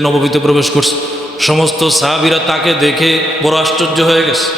নবমীতে প্রবেশ করছে। সমস্ত সাহাবিরা তাকে দেখে বড় আশ্চর্য হয়ে গেছে।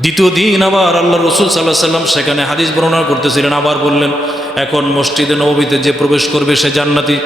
দ্বিতীয় দিন আবার আল্লাহ রসুল সাল্লাহ সাল্লাম সেখানে হাদিস বর্ণনা করতেছিলেন, আবার বললেন, এখন মসজিদে নবমীতে যে প্রবেশ করবে সে জান্নাতি।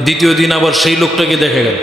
দ্বিতীয় দিন আবার সেই লোকটাকে দেখে গেল।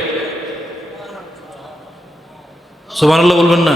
সোমান আল্লাহ বলবেন না?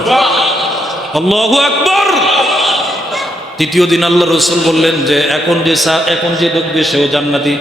আল্লাহু আকবর! তৃতীয় দিন আল্লাহ রসুল বললেন যে, এখন যে এখন যে ঢুকবে সেও জান্নাতি।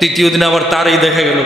তৃতীয় দিন আবার তারই দেখা গেল।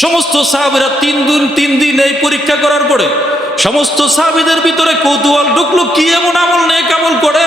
সমস্ত সাহাবিরা তিন দিন তিন দিন এই পরীক্ষা করার পরে সমস্ত সাহাবিদের ভিতরে কৌতূহল ঢুকলো কি এমন আমল নেই আমল করে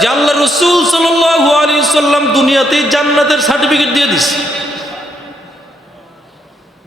যে আল্লাহ রসুল সাল্লাম দুনিয়াতে জান্নাতের সার্টিফিকেট দিয়ে দিস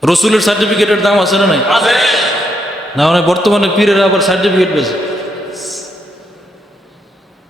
রসুলের সার্টিফিকেটের দাম আছে না নাই? না মানে বর্তমানে পীরের আবার সার্টিফিকেট বেছে।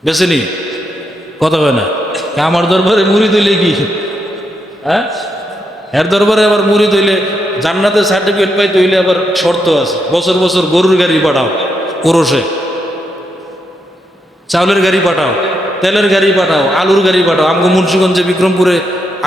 বেছেনি? কথা হয় না। আমার দরবারে মুড়ি দিলে কি? হ্যাঁ? এর দরবারে আবার মুড়ি তৈলে জান্নাতের সার্টিফিকেট পাই তৈলে আবার শর্ত আছে। বছর বছর গরুর গাড়ি পাঠাও, ওরসে। চাউলের গাড়ি পাঠাও, তেলের গাড়ি পাঠাও, আলুর গাড়ি পাঠাও। আমগো মুন্সিগঞ্জে বিক্রমপুরে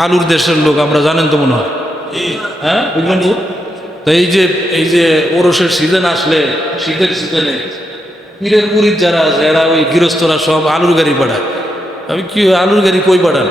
আলুর দেশের লোক, আমরা জানেন তো মনে হয়। হ্যাঁ বিক্রমপুর? তো এই যে এই যে ওরসের সিজন আসলে, শীতের সিজনে পীরের পুরীর যারা আছে, এরা ওই গৃহস্থরা সব আলুর গাড়ি পাঠায়। আমি কি, আলুর গাড়ি কই পাঠান?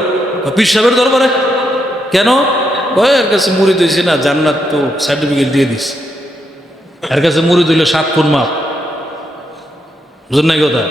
পীর সাহেবের দরবারে? কেন? কয় কাছে মুড়ি দিয়েছি না, জান্নাত তো সার্টিফিকেট দিয়ে দিস এর কাছে মুড়ি দিলে সাত কোন মাপ। বুঝুন নাই কথা?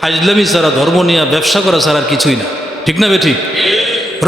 ফাইজলামি ছাড়া, ধর্ম নিয়ে ব্যবসা করা ছাড়া কিছুই না। ঠিক না বে ঠিক?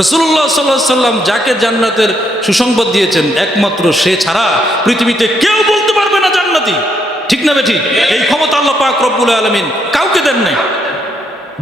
রসুল্লাহ সাল্লাহ সাল্লাম যাকে জান্নাতের সুসংবাদ দিয়েছেন, একমাত্র সে ছাড়া পৃথিবীতে কেউ বলতে পারবে না জান্নাতি। ঠিক না বে ঠিক? এই ক্ষমতা আল্লাহ পাক রব্বুল আলমিন কাউকে দেন নাই।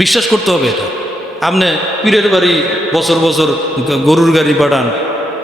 বিশ্বাস করতে হবে এটা। আপনি পীরের বাড়ি বছর বছর গরুর গাড়ি পাঠান,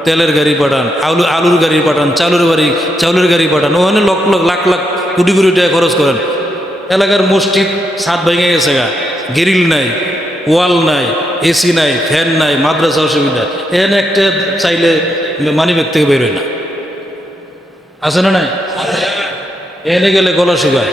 তেলের গাড়ি পাঠান, আলু, আলুর গাড়ি পাঠান চালুর বাড়ি, চাউলের গাড়ি পাঠান, ওখানে লক্ষ লক্ষ লাখ লাখ কোটি কোটি টাকা খরচ করেন। এলাকার মসজিদ ছাদ ভেঙে গেছে গা, গেরিল নাই, ওয়াল নাই এসি নাই, ফ্যান নাই, মাদ্রাসা অসুবিধা। এখানে একটা চাইলে মানিব্যাগ থেকে বেরোয় না। আছে না নাই? এনে গেলে গলা শুকায়।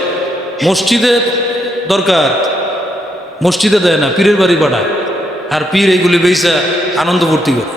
মসজিদে দরকার। মসজিদে দেয় না, পীরের বাড়ি পাঠায়। আর পীর এইগুলি বেইসা আনন্দ ফুর্তি করে।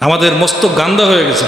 আমাদের মস্ত গান্দা হয়ে গেছে।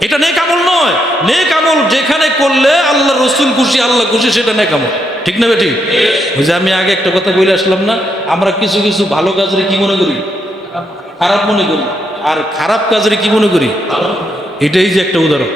এটা নেক আমল নয়। নেক আমল যেখানে করলে আল্লাহ রসুল খুশি, আল্লাহ খুশি, সেটা নেক আমল। ঠিক না বেটি? ওই যে আমি আগে একটা কথা বলে আসলাম না, আমরা কিছু কিছু ভালো কাজরে কি মনে করি? খারাপ মনে করি। আর খারাপ কাজরে কি মনে করি? এটাই যে একটা উদাহরণ।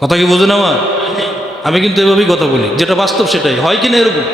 কথা কি বোঝেন আমার? আমি কিন্তু এভাবেই কথা বলি, যেটা বাস্তব সেটাই। হয় কি না এরকম?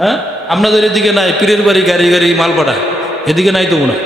হ্যাঁ? আপনাদের এদিকে নাই, পীরের বাড়ি, গাড়ি গাড়ি, মাল পাঠায় এদিকে নাই তো মনে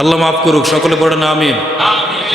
আল্লাহ মাফ করুক, সকলে পড়ে না, আমিন।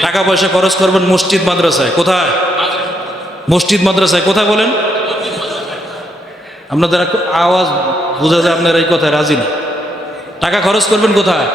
টাকা পয়সা খরচ করবেন মসজিদ, মাদ্রাসায়। কোথায়? মসজিদ, মাদ্রাসায়। কোথায় বলেন? আপনাদের আওয়াজ বোঝা যায় আপনারা এই কথায় রাজি না। টাকা খরচ করবেন কোথায়?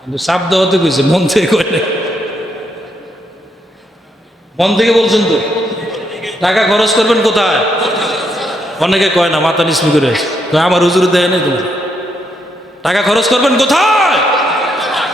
কিন্তু সাপ দেওয়াতে কইছে, মন থেকে কয়। মন থেকে বলছেন তো। টাকা খরচ করবেন কোথায়? অনেকে কয় না, মাথা নিসমি করে আমার হুজুর দেয় নাই তোমার। টাকা খরচ করবেন কোথায়?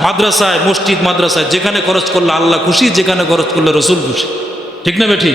মাদ্রাসায়, মসজিদ, মাদ্রাসায়, যেখানে খরচ করলে আল্লাহ খুশি, যেখানে খরচ করলে রসুল খুশি। ঠিক না বেঠি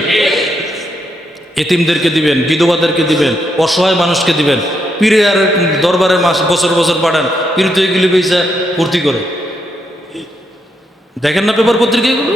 এতিমদেরকে দিবেন, বিধবাদেরকে দিবেন, অসহায় মানুষকে দিবেন। পীরে আর দরবারে মাস, বছর বছর পাঠান পীর তো এগুলি পয়সা ফুর্তি করে। দেখেন না পেপার পত্রিকাগুলো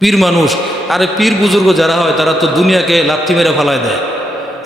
পীর মানুষ, আরে পীর বুজুর্গ যারা হয়, তারা তো দুনিয়াকে লাথি মেরে ফালায় দেয়।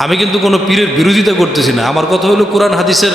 আমি কিন্তু কোনো পীরের বিরোধিতা করতেছি না। আমার কথা হলো কোরআন হাদিসের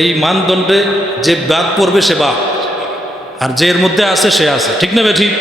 এই মানদণ্ডে যে বাদ পড়বে সে বাদ, আর যে এর মধ্যে আছে সে আছে। ঠিক না বে ঠিক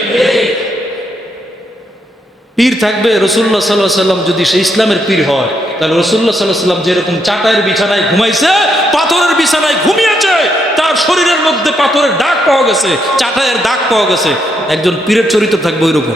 পীর থাকবে রসুল্লাহ সাল্লাহ সাল্লাম যদি সে ইসলামের পীর হয়, তাহলে রসুল্লাহ সাল্লাহ সাল্লাম যেরকম চাটায়ের বিছানায় ঘুমাইছে, পাথরের বিছানায় ঘুমিয়েছে তার শরীরের মধ্যে পাথরের দাগ পাওয়া গেছে চাটায়ের দাগ পাওয়া গেছে। একজন পীরের চরিত্র থাকবে ওই রকম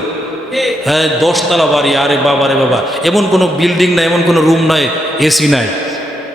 হ্যাঁ দশতলা বাড়ি, আরে বাবা রে বাবা। এমন কোনো বিল্ডিং নাই, এমন কোনো রুম নাই, এসি নাই।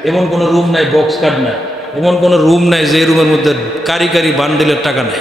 এমন কোনো রুম নাই, বক্স কার্ড নাই। এমন কোনো রুম নাই যে রুমের মধ্যে কারি কারি বান্ডেলের টাকা নাই।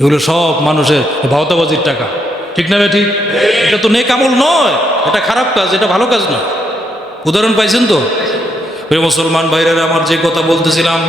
এগুলো সব মানুষের ভাওতাবাজির টাকা। ঠিক না ঠিক? এটা তো নেক আমল নয়। এটা খারাপ কাজ, এটা ভালো কাজ না। উদাহরণ পাইছেন তো? মুসলমান ভাইরা আমার যে কথা বলতেছিলাম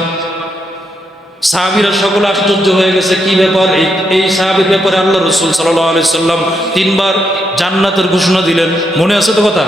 সাহাবিরা সকল আশ্চর্য হয়ে গেছে, কি ব্যাপার? এই এই সাহাবির ব্যাপারে আল্লাহ রসুল সাল্লাম তিনবার জান্নাতের ঘোষণা দিলেন। মনে আছে তো কথা?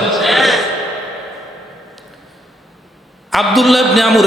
আবদুল্লাহ ইবনে আমর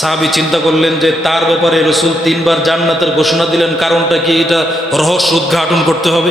সাহাবী চিন্তা করলেন যে তার ব্যাপারে রসুল তিনবার জান্নাতের ঘোষণা দিলেন, কারণটা কি? এটা রহস্য উদ্ঘাটন করতে হবে।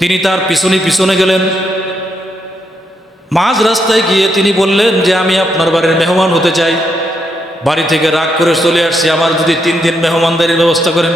তিনি তার পিছনে পিছনে গেলেন। মাঝ রাস্তায় গিয়ে তিনি বললেন যে, আমি আপনার বাড়ির মেহমান হতে চাই। বাড়ি থেকে রাগ করে চলে আসছি। আমার যদি তিন দিন মেহমানদারির ব্যবস্থা করেন।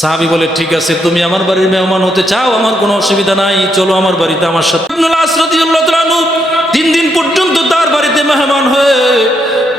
সাহাবি বলে, ঠিক আছে, তুমি আমার বাড়ির মেহমান হতে চাও, আমার কোনো অসুবিধা নাই, চলো আমার বাড়িতে আমার সাথে। তিন দিন পর্যন্ত তার বাড়িতে মেহমান হয়ে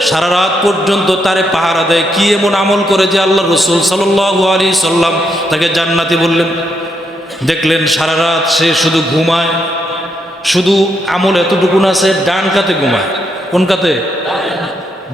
সারা রাত পর্যন্ত তারে পাহারা দেয়। কি এমন আমল করে যে আল্লাহ রসুল সাল্লাল্লাহু আলাইহি সাল্লাম তাকে জান্নাতি বললেন। দেখলেন সারা রাত সে শুধু ঘুমায়, শুধু আমল এতটুকুন আছে ডান কাতে ঘুমায়। কোন কাতে?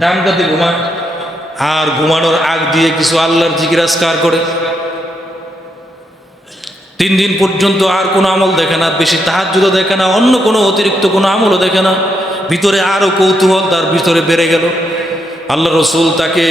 ডান কাতে ঘুমায় আর ঘুমানোর আগ দিয়ে কিছু আল্লাহর জিজ্ঞাসকার করে। তিন দিন পর্যন্ত আর কোনো আমল দেখে না, বেশি তাহার তাহাজুদও দেখে না, অন্য কোনো অতিরিক্ত কোনো আমলও দেখে না। ভিতরে আরও কৌতূহল, তার ভিতরে বেড়ে গেল। আল্লাহ রসুল তাকে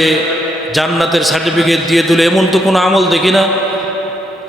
জান্নাতের সার্টিফিকেট দিয়ে দিলে, এমন তো কোনো আমল দেখি না।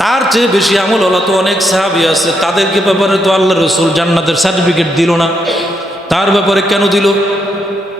তার চেয়ে বেশি আমল হলো তো অনেক সাহাবি আছে, তাদেরকে ব্যাপারে তো আল্লাহ রসুল জান্নাতের সার্টিফিকেট দিল না। তার ব্যাপারে কেন দিল?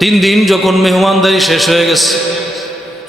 তিন দিন যখন মেহমানদারি শেষ হয়ে গেছে,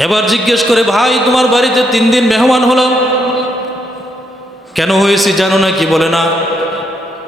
এবার জিজ্ঞেস করে, ভাই, তোমার বাড়িতে তিন দিন মেহমান হলাম? কেন হয়েছি জানো না কি বলে না?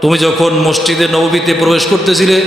তুমি যখন মসজিদে নবীতে প্রবেশ করতেছিলে,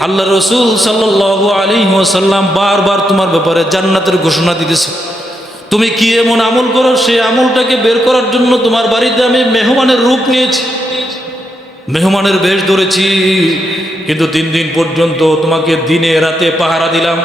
আল্লাহ রসুল সাল্লাহ আলী ওসাল্লাম বারবার তোমার ব্যাপারে জান্নাতের ঘোষণা দিতেছে। তুমি কি এমন আমল করো? সে আমলটাকে বের করার জন্য তোমার বাড়িতে আমি মেহমানের রূপ নিয়েছি। মেহমানের বেশ ধরেছি, কিন্তু তিন দিন পর্যন্ত তোমাকে দিনে রাতে পাহারা দিলাম।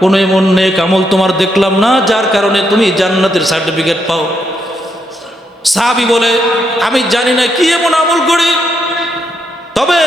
কোনো এমন নেক আমল তোমার দেখলাম না, যার কারণে তুমি জান্নাতের সার্টিফিকেট পাও। সাহাবি বলে, আমি জানি না কি এমন আমল করি। তবে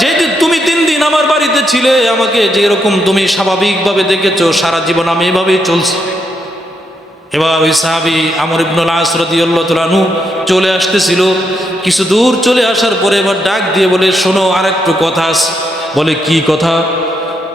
যেদিন তুমি তিন দিন আমার বাড়িতে ছিলে, আমাকে যে এরকম তুমি স্বাভাবিকভাবে দেখেছ, সারা জীবন আমি এভাবেই চলছি। এবার ওই সাহাবি আমর ইবনুল আসরদিউল্লাহু চলে আসতেছিল। কিছু দূর চলে আসার পরে এবার ডাক দিয়ে বলে, শোনো আর একটু কথা বলে, কি কথা?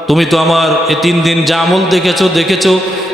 তুমি তো আমার এ তিন দিন যা আমল দেখেছ দেখেছ।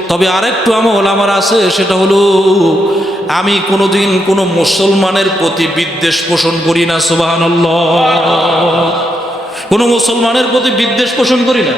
তবে আরেকটু আমল আমার আছে, সেটা হলো, আমি কোনোদিন কোনো মুসলমানের প্রতি বিদ্বেষ পোষণ করি না সুবাহান কোনো মুসলমানের প্রতি বিদ্বেষ পোষণ করি না।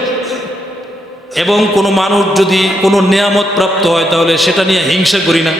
এবং কোনো মানুষ যদি কোনো নিয়ামত প্রাপ্ত হয়, তাহলে সেটা নিয়ে হিংসা করি না।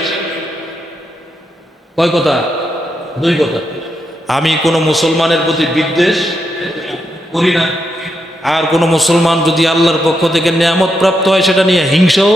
কয় কথা? দুই কথা আমি কোনো মুসলমানের প্রতি বিদ্বেষ করি না। আর কোনো মুসলমান যদি আল্লাহর পক্ষ থেকে নিয়ামত প্রাপ্ত হয়, সেটা নিয়ে হিংসাও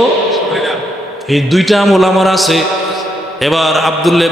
এই দুইটা আমল আমার আছে। এবার আবদুল্লা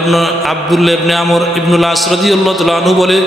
ইবন আমর ইবনুল আসরদি আল্লাহ আনু বলে,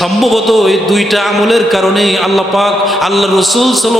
সম্ভবত এই দুইটা আমলের কারণেই আল্লাহ পাক আল্লাহ রসুল সাল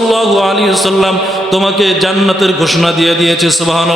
আলী সাল্লাম তোমাকে জান্নাতের ঘোষণা দিয়ে দিয়েছে সুবাহান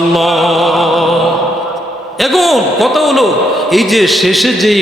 এখন কথা হলো, এই যে শেষে যেই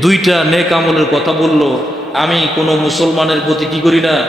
দুইটা নেক আমলের কথা বলল, আমি কোনো মুসলমানের প্রতি কি করি না?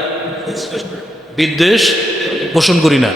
বিদ্বেষ পোষণ করি না।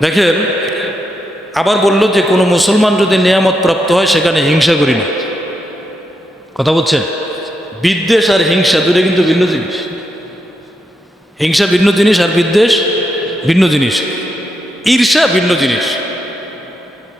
দেখেন, আবার বলল যে কোনো মুসলমান যদি নিয়ামত প্রাপ্ত হয়, সেখানে হিংসা করি না। কথা বলছেন? বিদ্বেষ আর হিংসা দুটো কিন্তু ভিন্ন জিনিস। হিংসা ভিন্ন জিনিস আর বিদ্বেষ ভিন্ন জিনিস। ঈর্ষা ভিন্ন জিনিস।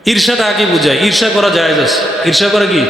ঈর্ষাটা আগে বোঝায়। ঈর্ষা করা যায় আছে। ঈর্ষা করা কি?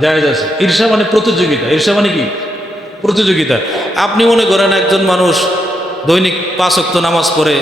যায় আছে। ঈর্ষা মানে প্রতিযোগিতা। ঈর্ষা মানে কি? প্রতিযোগিতা। আপনি মনে করেন একজন মানুষ দৈনিক পাঁচ অক্ত নামাজ পড়ে,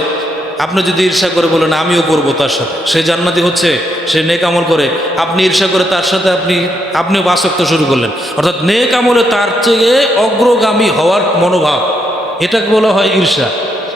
আপনি যদি ঈর্ষা করে বলেন, আমিও করব তার সাথে। সে জান্নাতি হচ্ছে, সে নেক আমল করে। আপনি ঈর্ষা করে তার সাথে আপনি, আপনিও বাসক্ত শুরু করলেন। অর্থাৎ নেক আমলে তার চেয়ে অগ্রগামী হওয়ার মনোভাব, এটাকে বলা হয় ঈর্ষা।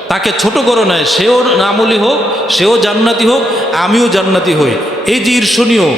তাকে ছোট করো নয় সেও আমলি হোক, সেও জান্নাতি হোক, আমিও জান্নাতি হই। এই যে ঈর্ষণীয়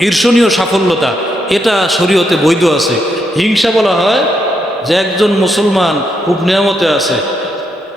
ঈর্ষণীয় সাফল্যতা, এটা শরীয়তে বৈধ আছে। হিংসা বলা হয় যে একজন মুসলমান খুব নিয়ামতে আছে।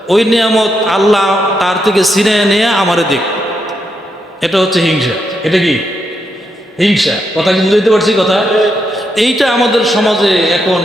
ওই নিয়ামত আল্লাহ তার থেকে সিনে নিয়ে আমারে দেখ এটা হচ্ছে হিংসা। এটা কি? হিংসা। কথা কি বুঝাইতে পারছি কথা? এইটা আমাদের সমাজে এখন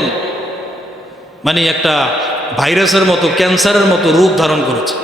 মানে একটা ভাইরাসের মতো, ক্যান্সারের মতো রূপ ধারণ করেছে।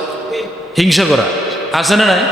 হিংসা করা। আছে না নাই?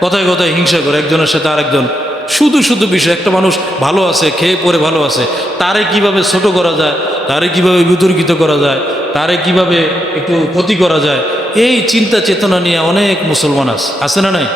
কথায় কথায় হিংসা করে, একজনের সাথে আরেকজন। শুধু শুধু বিষয়, একটা মানুষ ভালো আছে, খেয়ে পরে ভালো আছে, তারে কীভাবে ছোট করা যায়, তারে কীভাবে বিতর্কিত করা যায়, তারে কীভাবে একটু ক্ষতি করা যায়, এই চিন্তা চেতনা নিয়ে অনেক মুসলমান আছে। আছে না নাই?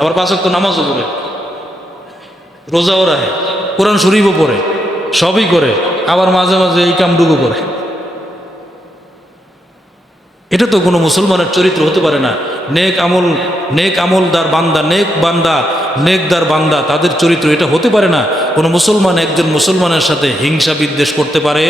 আবার পাঁচক তো নামাজও পড়ে। রোজাও রাহে কোরআন শরীফও পড়ে। সবই করে। আবার মাঝে মাঝে এই কামটুকু করে এটা তো কোনো মুসলমানের চরিত্র হতে পারে না। নেক আমল, নেক আমলদার বান্দা, নেক বান্দা, নেকদার বান্দা, তাদের চরিত্র এটা হতে পারে না। কোনো মুসলমান একজন মুসলমানের সাথে হিংসা বিদ্বেষ করতে পারে?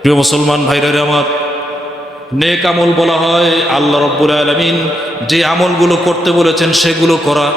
প্রিয় মুসলমান ভাইরা আমার, নেক আমল বলা হয় আল্লাহ রব্বুল আলমিন, যে আমলগুলো করতে বলেছেন সেগুলো করা।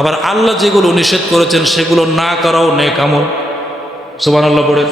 আবার আল্লাহ যেগুলো নিষেধ করেছেন সেগুলো না করাও নেক আমল। সুবান আল্লাহ পড়ে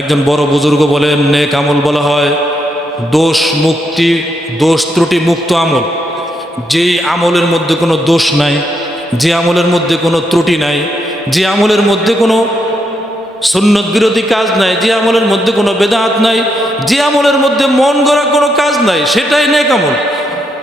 একজন বড় বুজুর্গ বলেন, নেক আমল বলা হয় দোষ মুক্তি, দোষ ত্রুটি মুক্ত আমল। যেই আমলের মধ্যে কোনো দোষ নাই, যে আমলের মধ্যে কোনো ত্রুটি নাই, যে আমলের মধ্যে কোনো সুন্নত বিরোধী কাজ নাই, যে আমলের মধ্যে কোনো বেদাহাত নাই, যে আমলের মধ্যে মন গড়া কোনো কাজ নাই, সেটাই নেক আমল।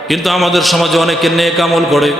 কিন্তু আমাদের সমাজে অনেকে নেক আমল করে।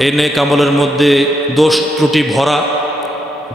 এই নেক আমলের মধ্যে দোষ ত্রুটি ভরা।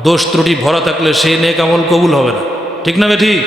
দোষ ত্রুটি ভরা থাকলে সেই নেক আমল কবুল হবে না। ঠিক না বে ঠিক।